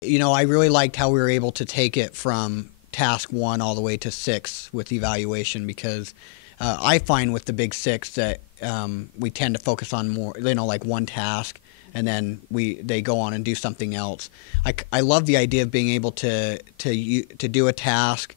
you know, I really liked how we were able to take it from task one all the way to six with evaluation because uh, I find with the big six that um, we tend to focus on more, you know, like one task and then we they go on and do something else. I, I love the idea of being able to to to do a task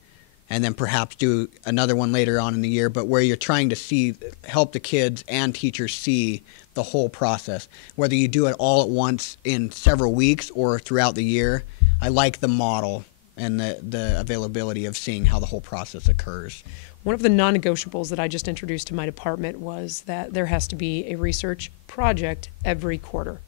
and then perhaps do another one later on in the year, but where you're trying to see help the kids and teachers see the whole process. Whether you do it all at once in several weeks or throughout the year, I like the model and the, the availability of seeing how the whole process occurs. One of the non negotiables that I just introduced to my department was that there has to be a research project every quarter.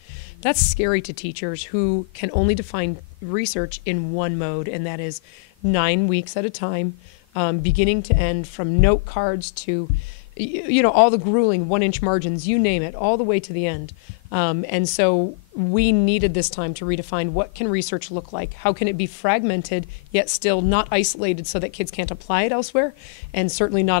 That's scary to teachers who can only define research in one mode, and that is nine weeks at a time, um, beginning to end, from note cards to you know all the grueling one inch margins you name it all the way to the end. Um, and so we needed this time to redefine what can research look like? How can it be fragmented yet still not isolated so that kids can't apply it elsewhere? And certainly not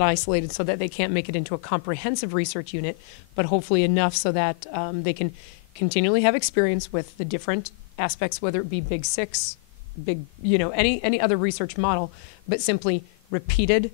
isolated so that they can't make it into a comprehensive research unit but hopefully enough so that um, they can continually have experience with the different aspects whether it be big six big you know any any other research model but simply repeated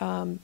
um,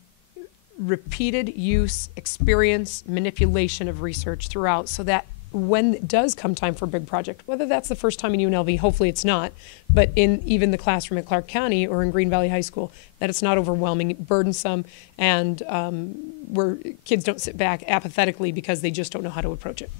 repeated use, experience, manipulation of research throughout so that when it does come time for a big project, whether that's the first time in UNLV, hopefully it's not, but in even the classroom at Clark County or in Green Valley High School, that it's not overwhelming, burdensome, and um, where kids don't sit back apathetically because they just don't know how to approach it.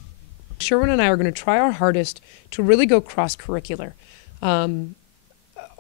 Sherwin and I are going to try our hardest to really go cross curricular. Um,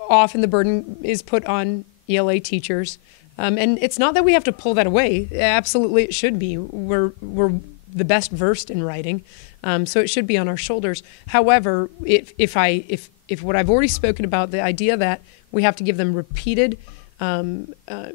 often the burden is put on ELA teachers um, and it's not that we have to pull that away. Absolutely, it should be. We're we're the best versed in writing, um, so it should be on our shoulders. However, if if I if if what I've already spoken about, the idea that we have to give them repeated um, uh,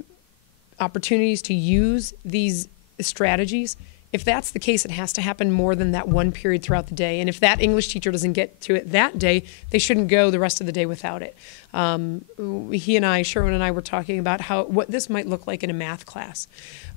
opportunities to use these strategies, if that's the case, it has to happen more than that one period throughout the day. And if that English teacher doesn't get to it that day, they shouldn't go the rest of the day without it. Um, he and I, Sherwin and I, were talking about how what this might look like in a math class,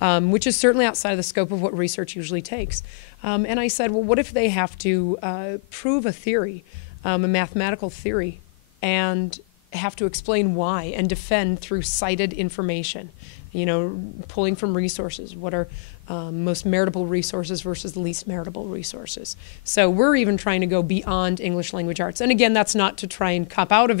um, which is certainly outside of the scope of what research usually takes. Um, and I said, well, what if they have to uh, prove a theory, um, a mathematical theory, and have to explain why and defend through cited information? you know, pulling from resources. What are um, most meritable resources versus the least meritable resources. So we're even trying to go beyond English language arts. And again, that's not to try and cop out of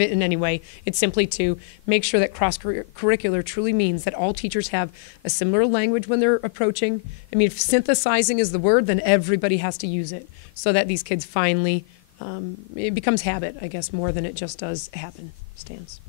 it in any way. It's simply to make sure that cross curricular truly means that all teachers have a similar language when they're approaching. I mean, if synthesizing is the word, then everybody has to use it so that these kids finally, um, it becomes habit, I guess, more than it just does happen, stance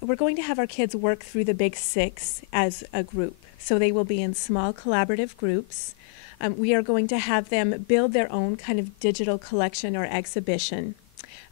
we're going to have our kids work through the Big Six as a group. So they will be in small collaborative groups. Um, we are going to have them build their own kind of digital collection or exhibition.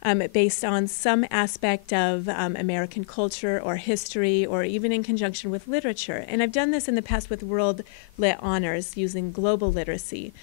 Um, based on some aspect of um, American culture or history or even in conjunction with literature. And I've done this in the past with World Lit Honors using global literacy.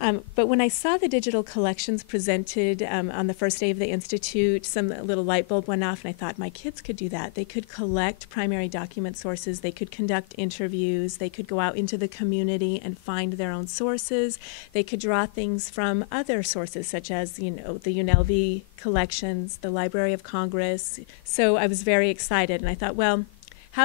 Um, but when I saw the digital collections presented um, on the first day of the Institute, some little light bulb went off, and I thought my kids could do that. They could collect primary document sources, they could conduct interviews, they could go out into the community and find their own sources, they could draw things from other sources, such as you know the UNLV collections, the Library of Congress. So I was very excited, and I thought, well, how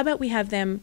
about we have them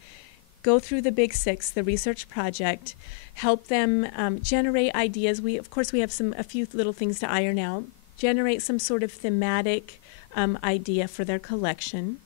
go through the Big Six, the research project, help them um, generate ideas. We, of course, we have some a few little things to iron out. Generate some sort of thematic um, idea for their collection,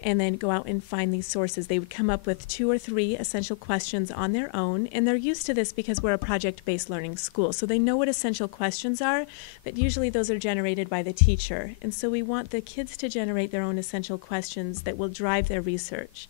and then go out and find these sources. They would come up with two or three essential questions on their own, and they're used to this because we're a project-based learning school, so they know what essential questions are. But usually, those are generated by the teacher, and so we want the kids to generate their own essential questions that will drive their research.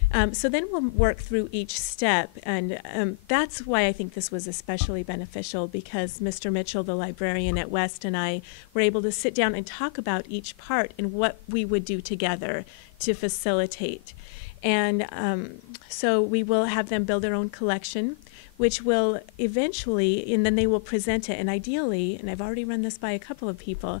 Um, so then we'll work through each step, and um, that's why I think this was especially beneficial because Mr. Mitchell, the librarian at West, and I were able to sit down and talk about each part and what we would do together to facilitate. And um, so we will have them build their own collection which will eventually, and then they will present it. And ideally, and I've already run this by a couple of people,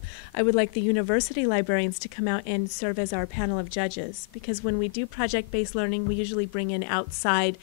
I would like the university librarians to come out and serve as our panel of judges. Because when we do project based learning, we usually bring in outside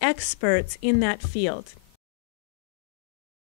experts in that field.